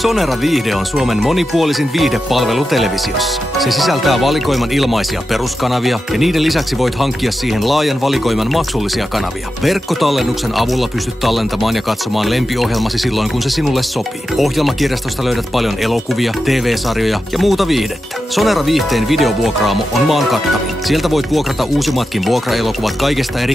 Sonera Viihde on Suomen monipuolisin viihdepalvelu televisiossa. Se sisältää valikoiman ilmaisia peruskanavia ja niiden lisäksi voit hankkia siihen laajan valikoiman maksullisia kanavia. Verkkotallennuksen avulla pystyt tallentamaan ja katsomaan lempiohjelmasi silloin, kun se sinulle sopii. Ohjelmakirjastosta löydät paljon elokuvia, TV-sarjoja ja muuta viihdettä. Sonera Viihteen videovuokraamo on maan kattavin. Sieltä voit vuokrata uusimmatkin vuokraelokuvat kaikesta eri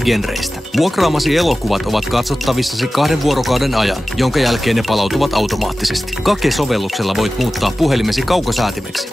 genreistä. Vuokraamasi elokuvat ovat katsottavissasi kahden vuorokauden ajan, jonka jälkeen ne palautuvat automaattisesti. Kake-sovelluksella voit muuttaa puhelimesi kaukosäätimeksi.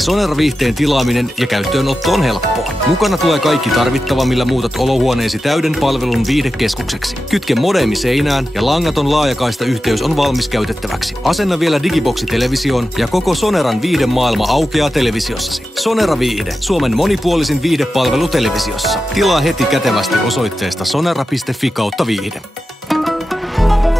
Sonera-viihteen tilaaminen ja käyttöönotto on helppoa. Mukana tulee kaikki tarvittava, millä muutat olohuoneesi täyden palvelun viihdekeskukseksi. Kytke modeemi seinään ja langaton laajakaista yhteys on valmis käytettäväksi. Asenna vielä digiboksi televisioon ja koko Soneran viihdemaailma aukeaa televisiossasi. Sonera Viihde, Suomen monipuolisin viihdepalvelu televisiossa. Tilaa heti kätevästi osoitteesta sonera.fi kautta viihde.